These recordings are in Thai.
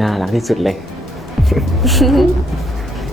น่ารักที่สุดเลย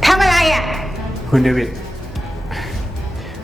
ทำอะไรอะ คุณเดวิด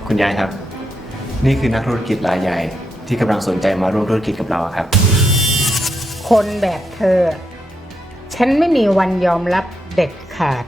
คุณยายครับ นี่คือนักธุรกิจรายใหญ่ที่กำลังสนใจมาร่วมธุรกิจกับเราอะครับ คนแบบเธอ ฉันไม่มีวันยอมรับเด็ดขาด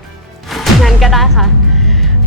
งั้นก็ได้ค่ะ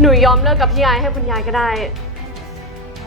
หนูยอมเลิกกับพี่ไอซ์ให้คุณยายก็ได้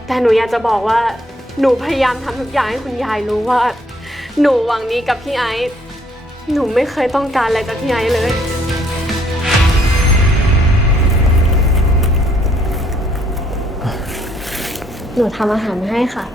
แต่หนูอยากจะบอกว่า หนูพยายามทำทุกอย่างให้คุณยายรู้ว่า หนูหวังนี้กับพี่ไอซ์ หนูไม่เคยต้องการอะไรจากพี่ไอซ์เลย หนูทำอาหารมาให้ค่ะ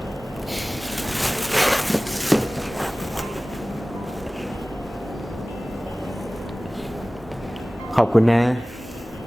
ขอบคุณนะ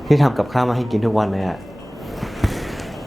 ที่ทำกับข้าวมาให้กินทุกวันเลยอะ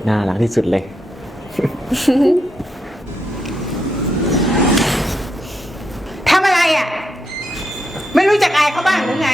น่ารักที่สุดเลย ทำอะไรอะ ไม่รู้จักอายเขาบ้าง หรือไง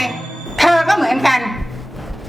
เธอก็เหมือนกัน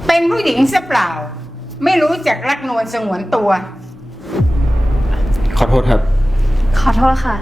เป็นผู้หญิงซะเปล่า ไม่รู้จักรักนวลสงวนตัว ขอโทษครับ ขอโทษค่ะ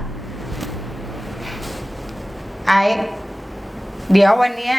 ไอ้เดี๋ยววันเนี้ย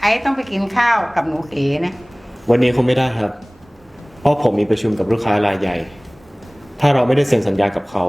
ไอ้ต้องไปกินข้าวกับหนูเขนะ วันนี้คงไม่ได้ครับ เพราะผมมีประชุมกับลูกค้ารายใหญ่ ถ้าเราไม่ได้เซ็นสัญญากับเขา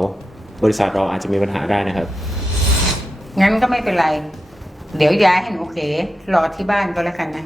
บริษัทเราอาจจะมีปัญหาได้นะครับ งั้นก็ไม่เป็นไร เดี๋ยวย้ายให้หนูเขรอที่บ้านก็แล้วกันนะ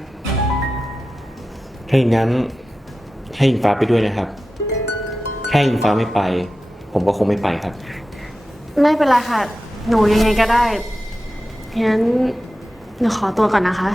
ถ้าอย่างนั้นให้อิงฟ้าไปด้วยนะครับ ถ้าอิงฟ้าไม่ไป ผมก็คงไม่ไปครับ ไม่เป็นไรค่ะ หนูยังไงก็ได้งั้นหนูขอตัวก่อนนะคะ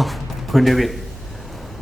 เอ้าคุณเดวิด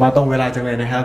มาตรงเวลาจังเลยนะครับ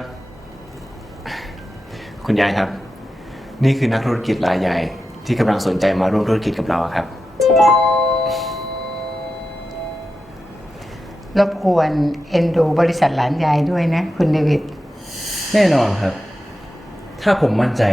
คุณยายครับ นี่คือนักธุรกิจรายใหญ่ ที่กำลังสนใจมาร่วมธุรกิจกับเราอะครับ รบกวนเอ็นดูบริษัทหลานยายด้วยนะ คุณเดวิด แน่นอนครับ ถ้าผมมั่นใจ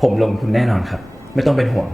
ผมลงทุนแน่นอนครับ ไม่ต้องเป็นห่วง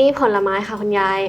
นี่ผลไม้ค่ะคุณยาย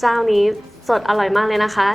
เจ้านี้สดอร่อยมากเลยนะคะ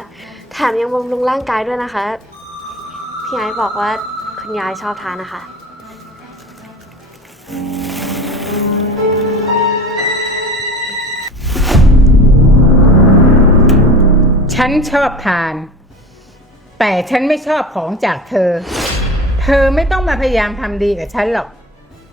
แถมยังบำรุงร่างกายด้วยนะคะ พี่ไอซ์บอกว่าคุณยายชอบทานนะคะ ฉันชอบทาน แต่ฉันไม่ชอบของจากเธอ เธอไม่ต้องมาพยายามทำดีกับฉันหรอก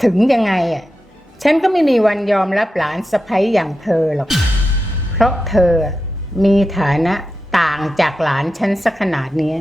ถึงยังไงอะ ฉันก็ไม่มีวันยอมรับหลานสะใภ้อย่างเธอหรอก เพราะเธอมีฐานะต่างจากหลานฉันสักขนาดเนี้ย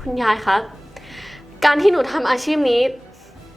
คุณยายคะ การที่หนูทำอาชีพนี้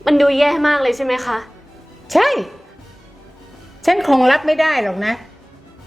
มันดูแย่มากเลยใช่ไหมคะ ใช่ ฉันคงรับไม่ได้หรอกนะ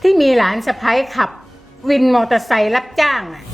ที่มีหลานสะพ้ายขับ วินมอเตอร์ไซค์รับจ้างอะ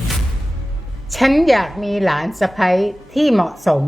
ฉันอยากมีหลานสะพ้ายที่เหมาะสม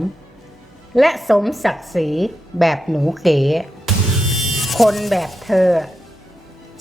และสมศักดิ์ศรีแบบหนูเก๋ คนแบบเธอ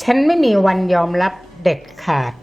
ฉันไม่มีวันยอมรับเด็ดขาด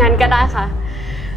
งั้นก็ได้ค่ะ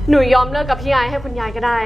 หนูยอมเลิกกับพี่ไอซ์ให้คุณยายก็ได้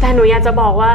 แต่หนูอยากจะบอกว่า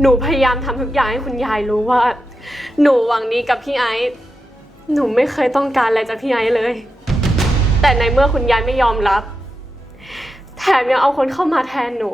หนูพยายามทำทุกอย่างให้คุณยายรู้ว่า หนูหวังนี้กับพี่ไอซ์หนูไม่เคยต้องการอะไรจากพี่ไอซ์เลย แต่ในเมื่อคุณยายไม่ยอมรับ แถมยังเอาคนเข้ามาแทนหนู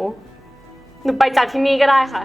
หนูไปจากที่นี่ก็ได้ค่ะ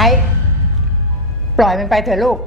อ้ปล่อยมันไปเถอะลูก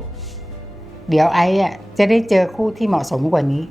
เดี๋ยวไอ้อะจะได้เจอคู่ที่เหมาะสมกว่านี้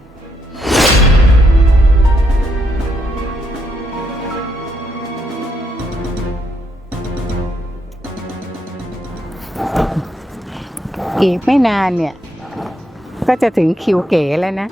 อีกไม่นานเนี่ย ก็จะถึงคิวเก๋แล้วนะ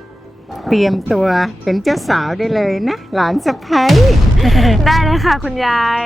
เตรียมตัวเป็นเจ้าสาวได้เลยนะ หลานสะพ้ยได้เลยค่ะคุณยาย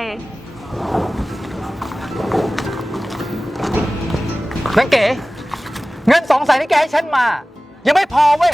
นังเก๋เงินสองแสนที่แกให้ฉันมา ยังไม่พอเว้ย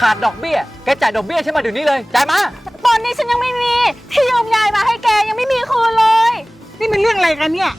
ขาดดอกเบี้ยแกจ่ายดอกเบี้ยฉันมาเดี๋ยวนี้เลยจ่ายมา ตอนนี้ฉันยังไม่มี ที่ยืมยายมาให้แกยังไม่มีคืนเลย นี่มันเรื่องอะไรกันเนี่ย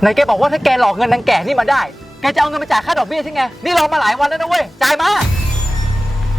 ไหนแกบอกว่าถ้าแกหลอกเงินนางแก่นี่มาได้ แกจะเอาเงินมาจ่ายค่าดอกเบี้ยใช่ไง นี่รอมาหลายวันแล้วนะเว้ย จ่ายมา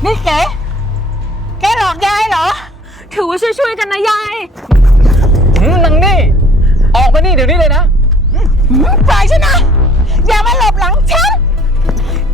นี่เก๋แกหลอกยายเหรอ ถือว่าช่วยๆกันนะยายหืมนางนี่ ออกมานี่เดี๋ยวนี้เลยนะ ปล่อยฉันนะ ฉัน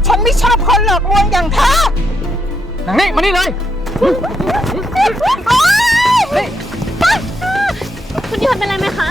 ฉันไม่ชอบคนหลอกลวงอย่างเธอ นางนี่มานี่เลยนี่คุณยายเป็นไรไหมคะ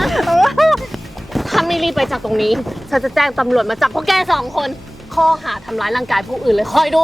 ถ้าไม่รีบไปจากตรงนี้ ฉันจะแจ้งตำรวจมาจับพวกแกสองคน ข้อหาทำร้ายร่างกายผู้อื่นเลยคอยดู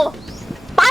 ไป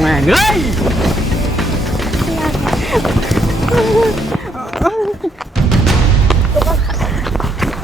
แม่งเอ้ย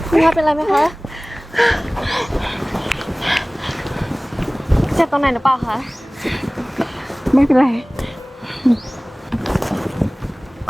คุณยายเป็นไรไหมคะ เจ็บตรงไหนหรือเปล่าคะ ไม่เป็นไร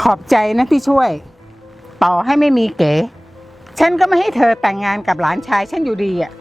ขอบใจนะที่ช่วย ต่อให้ไม่มีเก๋ ฉันก็ไม่ให้เธอแต่งงานกับหลานชายฉันอยู่ดีอะ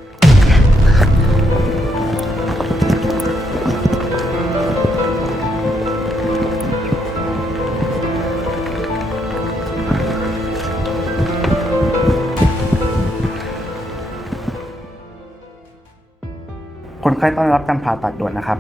คนไข้ต้องรับการผ่าตัดด่วนนะครับ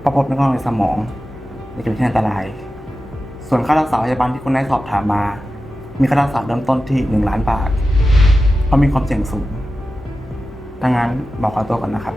เพราะพบเนื้องอกในสมองและเป็นที่อันตราย ส่วนค่ารักษาพยาบาลที่คุณได้สอบถามมา มีค่ารักษาเริ่มต้นที่1ล้านบาท เพราะมีความเสี่ยงสูงถ้างั้นบอกขอตัวก่อนนะครับ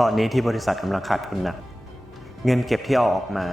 ตอนนี้ที่บริษัทกำลังขาดทุนหนัก เงินเก็บที่เอาออกมา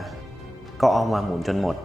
ก็เอามาหมุนจนหมด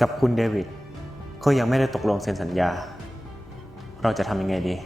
กับคุณเดวิดก็ยังไม่ได้ตกลงเซ็นสัญญา เราจะทำยังไงดี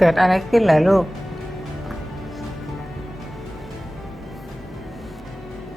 เกิดอะไรขึ้นเหรอลูก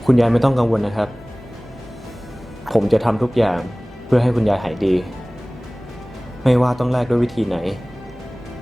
คุณยายไม่ต้องกังวลนะครับ ผมจะทำทุกอย่างเพื่อให้คุณยายหายดี ไม่ว่าต้องแลกด้วยวิธีไหน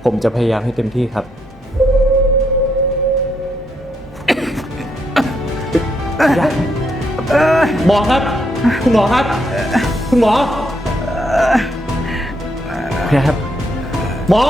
ผมจะพยายามให้เต็มที่ครับหมอครับ คุณหมอครับ คุณหมอครับ หมอ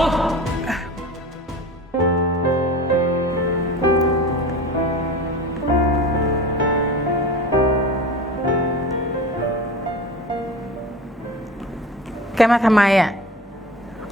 แกมาทำไมอะ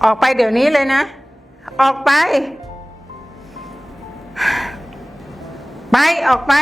ออกไปเดี๋ยวนี้เลยนะ ออกไป ไปออกไป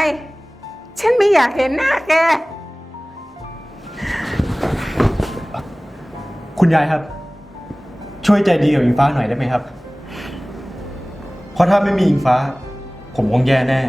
ฉันไม่อยากเห็นหน้าแก คุณยายครับ ช่วยใจดีกับอิงฟ้าหน่อยได้ไหมครับ เพราะถ้าไม่มีอิงฟ้า ผมคงแย่แน่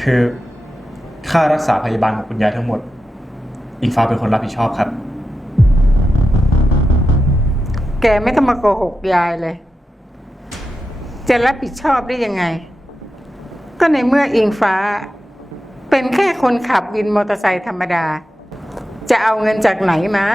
คือค่ารักษาพยาบาลของคุณยายทั้งหมด อิงฟ้าเป็นคนรับผิดชอบครับ แกไม่ต้องมาโกหกยายเลย จะรับผิดชอบได้ยังไง ก็ในเมื่ออิงฟ้า เป็นแค่คนขับวินมอเตอร์ไซค์ธรรมดา จะเอาเงินจากไหนมา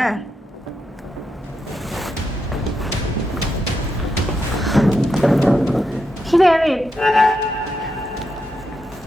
พี่เดวิด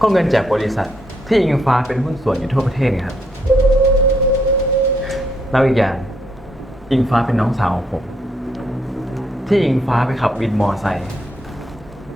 ก็เงินจากบริษัท ที่อิงฟ้าเป็นหุ้นส่วนอยู่ทั่วประเทศไงครับ แล้วอีกอย่าง อิงฟ้าเป็นน้องสาวของผม ที่อิงฟ้าไปขับวินมอไซค์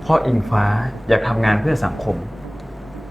เพราะอิงฟ้าอยากทำงานเพื่อสังคม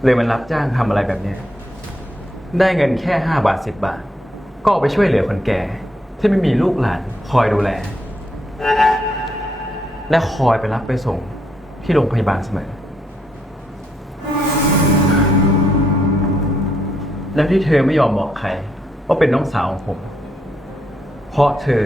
เลยมันรับจ้างทำอะไรแบบเนี้ยได้เงินแค่ห้าบาทสิบบาท ก็เอาไปช่วยเหลือคนแก่ ที่ไม่มีลูกหลานคอยดูแล และคอยไปรับไปส่งที่โรงพยาบาลเสมอ แล้วที่เธอไม่ยอมบอกใครว่าเป็นน้องสาวของผม เพราะเธอ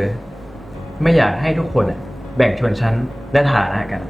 ไม่อยากให้ทุกคนน่ะ แบ่งชนชั้นและฐานะกัน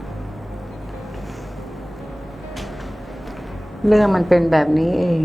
เรื่องมันเป็นแบบนี้เอง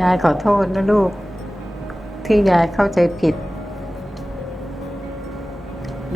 ยายขอโทษนะลูก ที่ยายเข้าใจผิด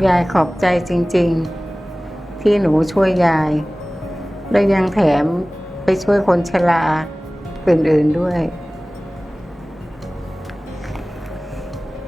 ยายขอบใจจริง ๆ ที่หนูช่วยยาย และยังแถมไปช่วยคนชราอื่นๆด้วย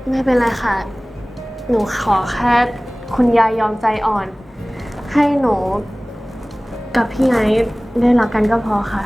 ไม่เป็นไรค่ะ หนูขอแค่คุณยายยอมใจอ่อน ให้หนูกับพี่ไอซ์ได้รักกันก็พอค่ะ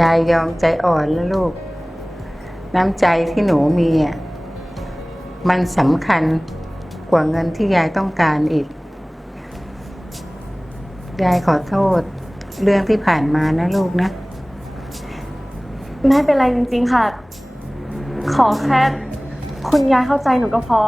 ยายยอมใจอ่อนแล้วลูก น้ำใจที่หนูมีอะมันสำคัญกว่าเงินที่ยายต้องการอีก ยายขอโทษเรื่องที่ผ่านมานะลูกนะ ไม่เป็นไรจริงๆค่ะ ขอแค่ คุณยายเข้าใจหนูก็พอ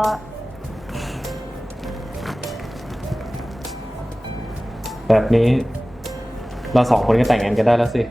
แบบนี้เราสองคนก็แต่งงานกันได้แล้วสิ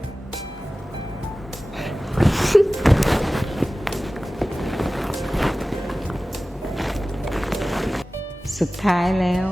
สุดท้ายแล้ว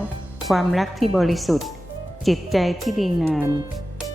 ความรักที่บริสุทธิ์ จิตใจที่ดีงาม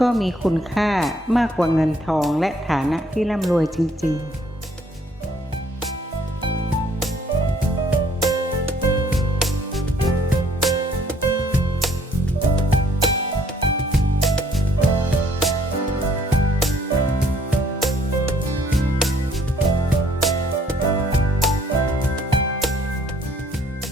ก็มีคุณค่ามากกว่าเงินทองและฐานะที่ร่ำรวยจริง ๆ